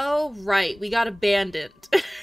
Oh, right. We got abandoned.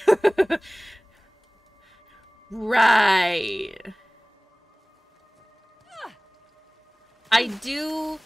right. I do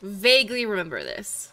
vaguely remember this.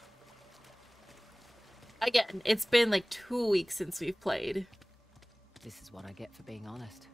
Again, it's been like two weeks since we've played. This is what I get for being honest.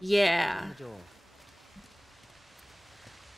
Yeah.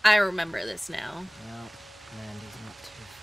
I remember this now. Well, Mandy's not too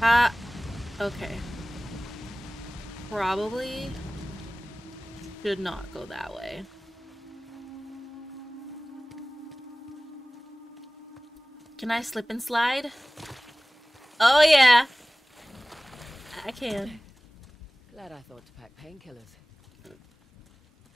Ah, okay. Probably should not go that way. Can I slip and slide? Oh yeah. I can. Glad I thought to pack painkillers.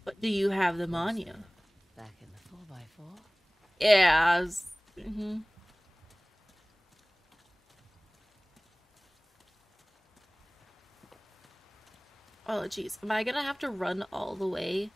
But do you have them on you? Back in the 4x4. Yeah. I was, hmm Oh, jeez. Am I gonna have to run all the way?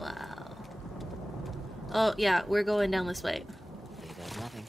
Wow. Oh, yeah, we're going down this way. Here goes nothing.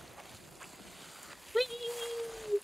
Whee!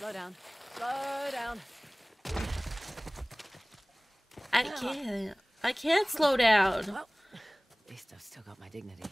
Slow down. Slow down. I can't. I can't slow down. Well, at least I've still got my dignity.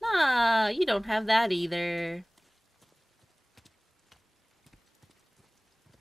Nah, you don't have that either.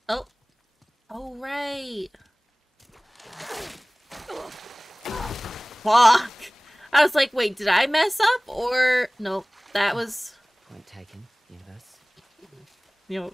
Oh. Oh, right. Fuck. I was like, wait, did I mess up? Or, nope, that was, Point taken, universe. you know.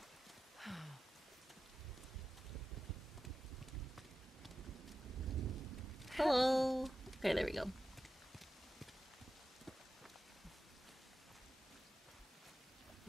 Hello. Okay, there we go.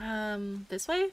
Um, this way?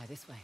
Try this way.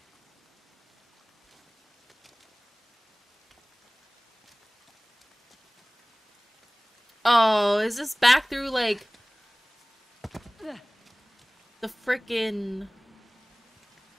Oh, is this back through like the frickin'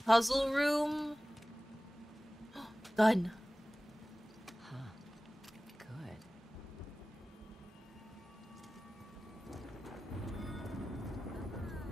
puzzle room? Gun. Huh. Good.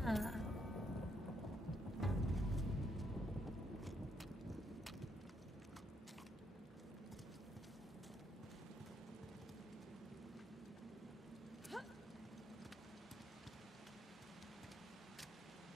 Ah.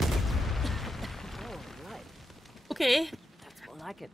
Oh, right. Okay. That's more like it.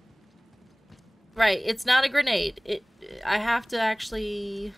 Right, it's not a grenade. It I have to actually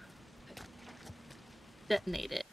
detonate it.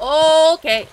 Okay.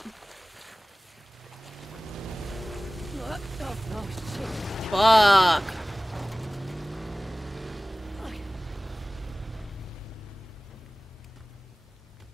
Fuck.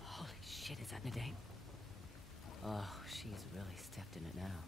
Holy shit, is that Nadine? Oh, she's really stepped in it now.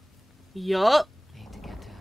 Yup. Need to get to her.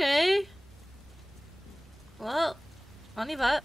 Okay. Well, on y va.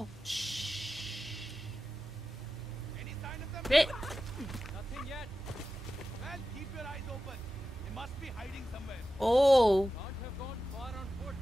Oh, shh. Any sign of them? Great. Nothing yet. Well, keep your eyes open. They must be hiding somewhere. Oh have gone far on foot.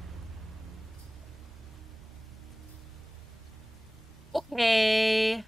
Okay.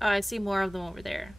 Oh, I see more of them over there.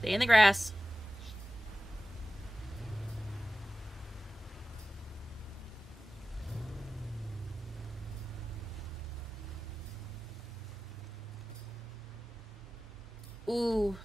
Stay in the grass. Ooh.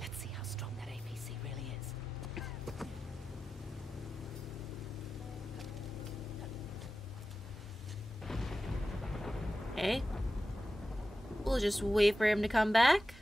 Let's see how strong that APC really is. Okay. We'll just wait for him to come back.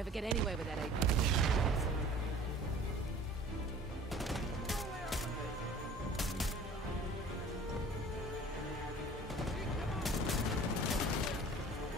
Never get anywhere with that APC.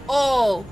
Oh.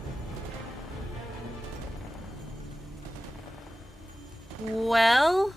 Well.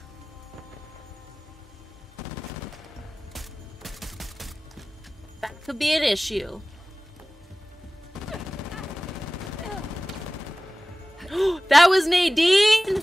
That could be an issue. Around. was Nadine!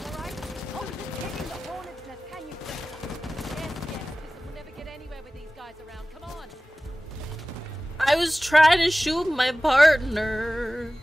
I was trying to shoot my partner.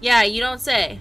Yeah, you don't say.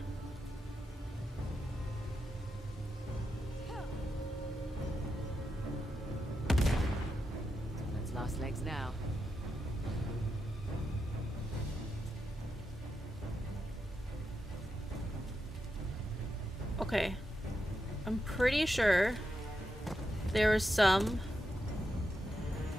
That's last legs now. Okay. I'm pretty sure there was some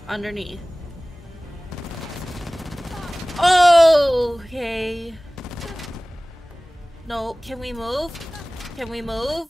underneath. Oh, okay. No, can we move? Can we move?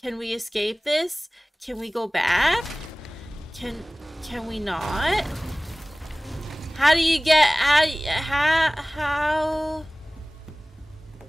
Can we escape this? Can we go back? Can can we not? How do you get how how how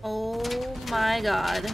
Oh my god.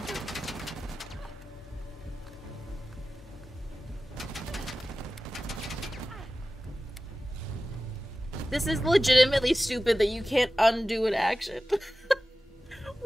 This is legitimately stupid that you can't undo an action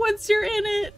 once you're in it.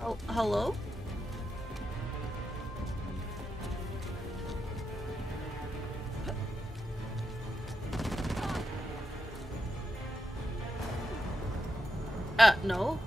Oh, hello? Uh, no.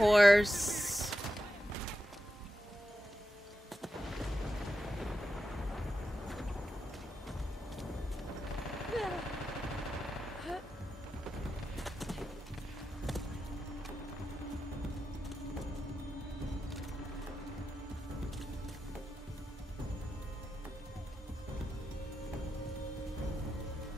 Course.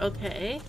Okay.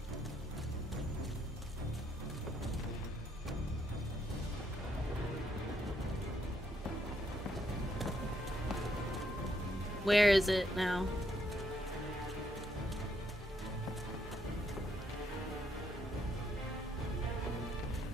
Where is it now?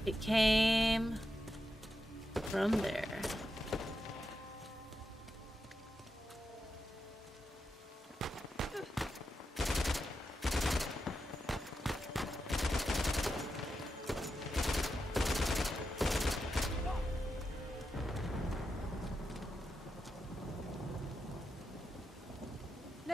It came from there.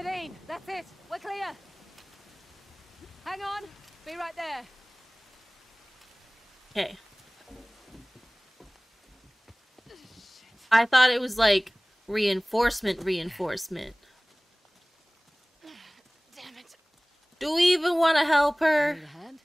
Nadine, that's it. We're clear. Hang on. Be right there. Okay. I thought it was like reinforcement, reinforcement. Damn it. Do we even want to help her? Need a hand?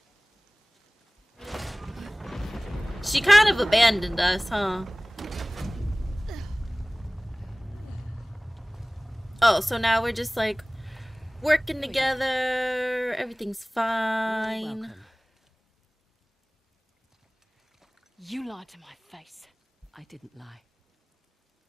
She kind of abandoned us, huh? Oh, so now we're just like working together. Everything's fine. You lied to my face. I didn't lie.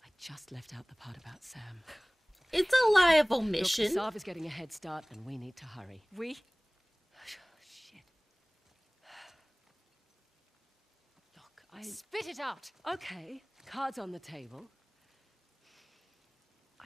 I just left out the part about Sam. It's a liable Look, mission. Asav is getting a head start, and we need to hurry. We? Oh, Shit. Look, I. Spit it out. Okay, cards on the table.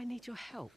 I need your help.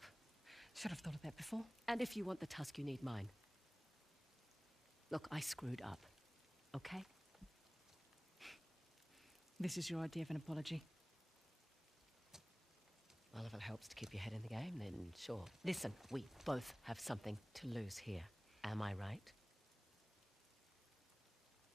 Should have thought of that before. And if you want the tusk, you need mine. Look, I screwed up. Okay? This is your idea of an apology. Well, if it helps to keep your head in the game, then sure. Listen, we both have something to lose here. Am I right?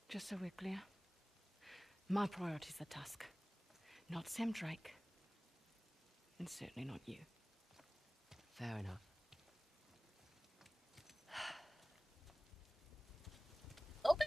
Just so we're clear. My priority's the Tusk. Not Sam Drake. And certainly not you. Fair enough. Okay.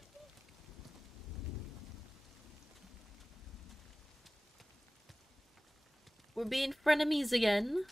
We're being frenemies again.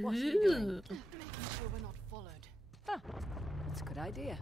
What are you doing? Ooh. Making sure we're not followed. Huh. That's a good idea.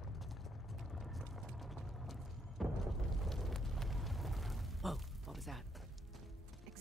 Whoa, what was that?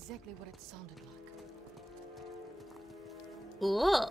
Exactly what it sounded like. Ooh.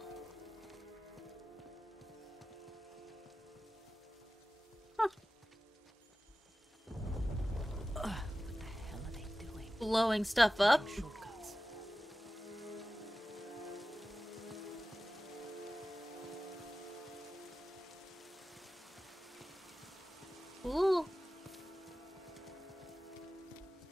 What the hell are they doing? Blowing stuff up. Shortcuts.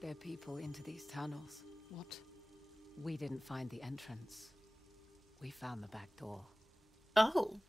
Their people into these tunnels. What? We didn't find the entrance. We found the back door. Oh.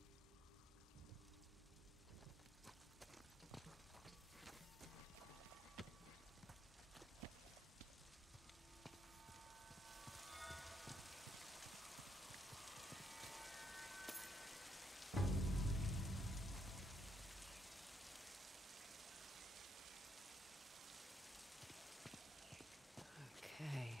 Okay.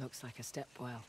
Looks like a step well.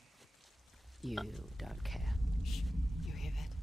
You uh. don't care. Shh. You hear that?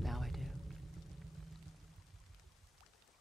Now I do.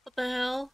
What the hell?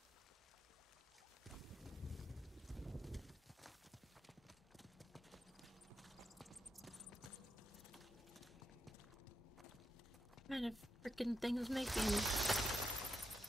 What kind of freaking thing is making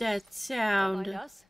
that Don't sound? mind us.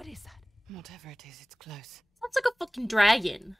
What is that? Whatever it is, it's close. Sounds like a fucking dragon.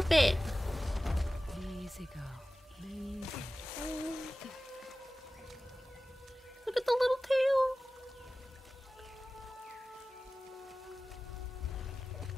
Help it. Easy girl. Easy. Look at the little tail.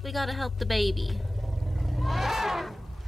We gotta help the baby.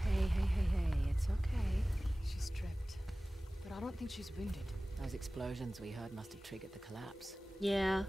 Hey, hey, hey, hey. It's okay. She's tripped. But I don't think she's wounded. Those explosions we heard must have triggered the collapse. Yeah.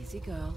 Easy girl.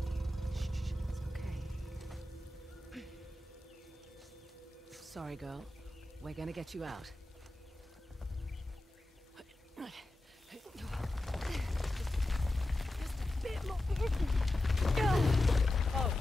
Sorry, girl. We're gonna get you out.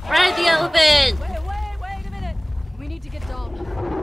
Ride the elephant! Wait, wait, wait a minute. We need to get Dom.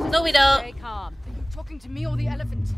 No, we don't. Stay calm. Are you talking to me or the elephant?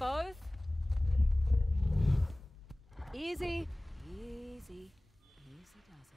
Both. Easy. Easy. Easy does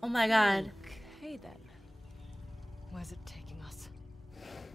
Oh my god. Okay then. Where's it taking us?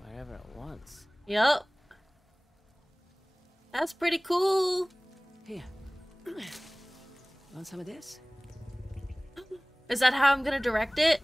Wherever it wants. Yup. That's pretty cool. Here. Want some of this? Is that how I'm gonna direct it?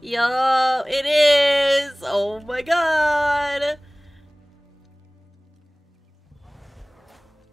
Yup, it is! Oh my god!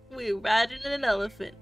We're riding an elephant.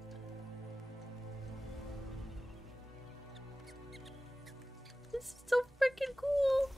This is so freaking cool!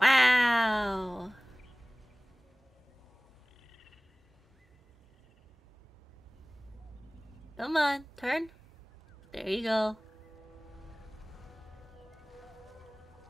wow. Come on, turn. There you go.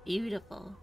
Beautiful.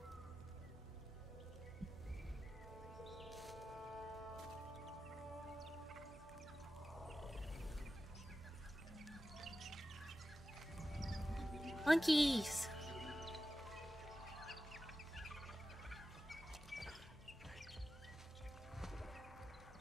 Monkeys.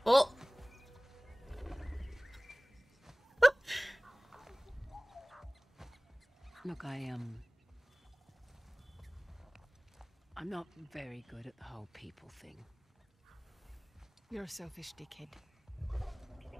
Oh. Look, I, um... I'm not very good at the whole people thing. You're a selfish dickhead.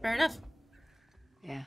Fair enough. Yeah.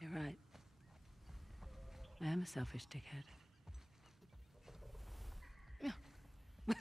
You're right. I am a selfish dickhead. Yeah.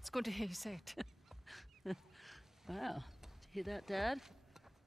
it's good to hear you say it. Wow. Did you hear that, Dad?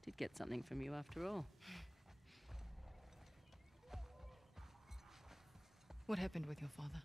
Did get something from you after all. What happened with your father?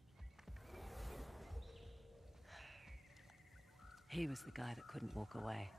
He was the guy that couldn't walk away.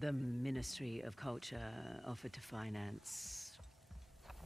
The Ministry of Culture offered to finance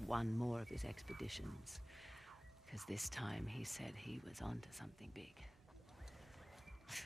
one more of his expeditions. Because this time he said he was onto something big.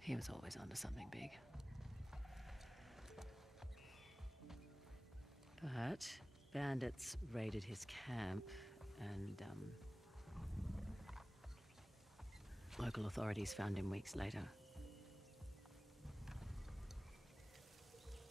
He was always onto something big. But bandits raided his camp and um, Local authorities found him weeks later.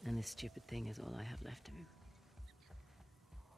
And this stupid thing is all I have left of him.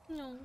No.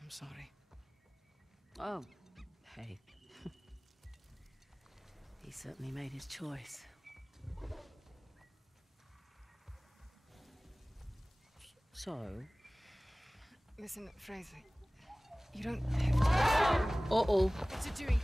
I'm sorry. Oh, hey. he certainly made his choice. So, Listen, Frazer. You don't have Uh oh. It's a Dewey.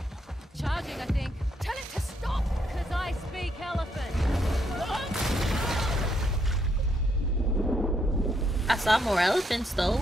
Charging, I think. Tell it to stop! Because I speak elephant. I saw more elephants though.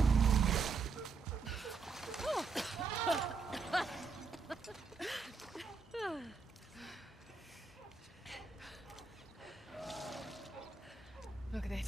Look at that.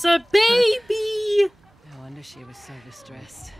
There's a baby! No wonder she was so distressed.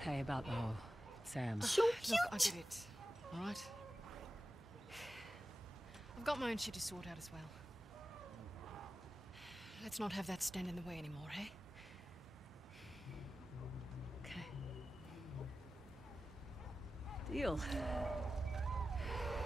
Hey, about the whole Sam. So Look. I get it. Alright? I've got my own shit to sort out as well. Let's not have that stand in the way anymore, hey? Okay. Deal.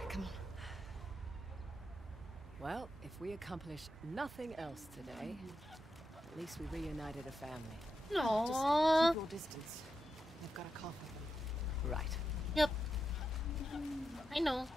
Come on. Well, if we accomplish nothing else today, at least we reunited a family. No. Keep your distance. I've got a cough with them. Right. Yep. I know.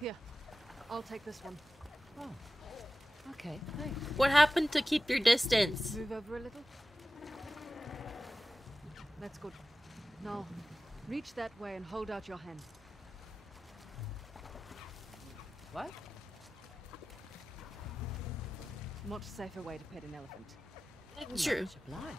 Here, I'll take this one. Oh. Okay, thanks. What happened to keep your distance? Move over a little. That's good. Now, reach that way and hold out your hand. What? Much safer way to pet an elephant. True. Much obliged.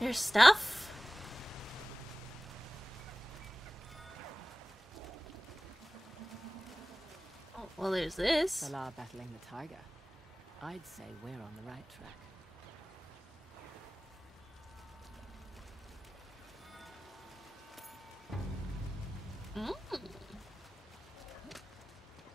There's stuff? Oh, well, there's this. Salah battling the tiger. I'd say we're on the right track. Mm.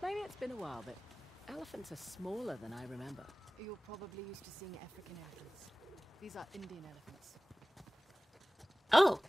Maybe it's been a while, but elephants are smaller than I remember. You're probably used to seeing African elephants. These are Indian elephants. Oh.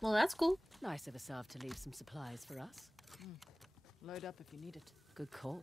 Well, that's cool. Nice of Asav to leave some supplies for us. Hmm. Load up if you need it. Good call.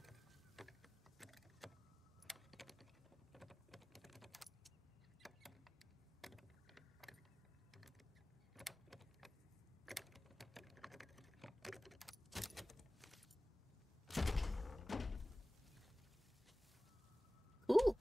Cool.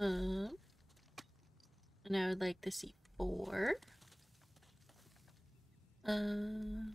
Um, and I would like to see four. Uh,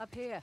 Up here.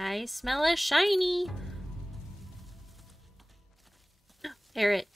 I smell a shiny. Parrot.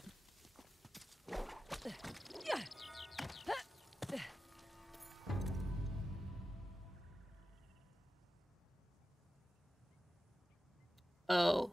Oh.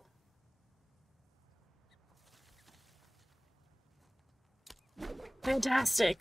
Fantastic.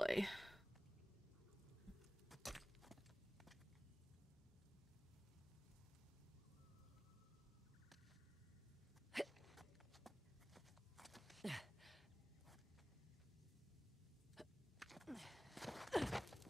Oh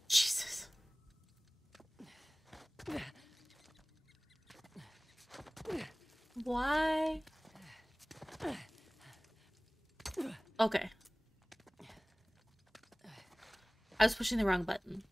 Jesus. Why? Okay. I was pushing the wrong button.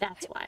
That's why.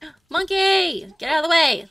Monkey! Get out of the way!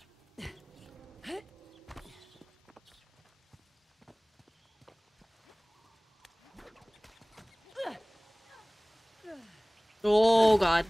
Oh god.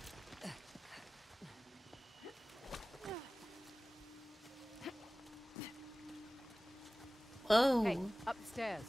Whoa. Hey, up the stairs.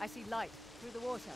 I see light through the water.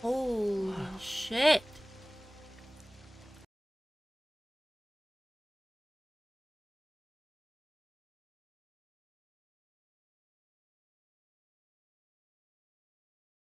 Holy shit.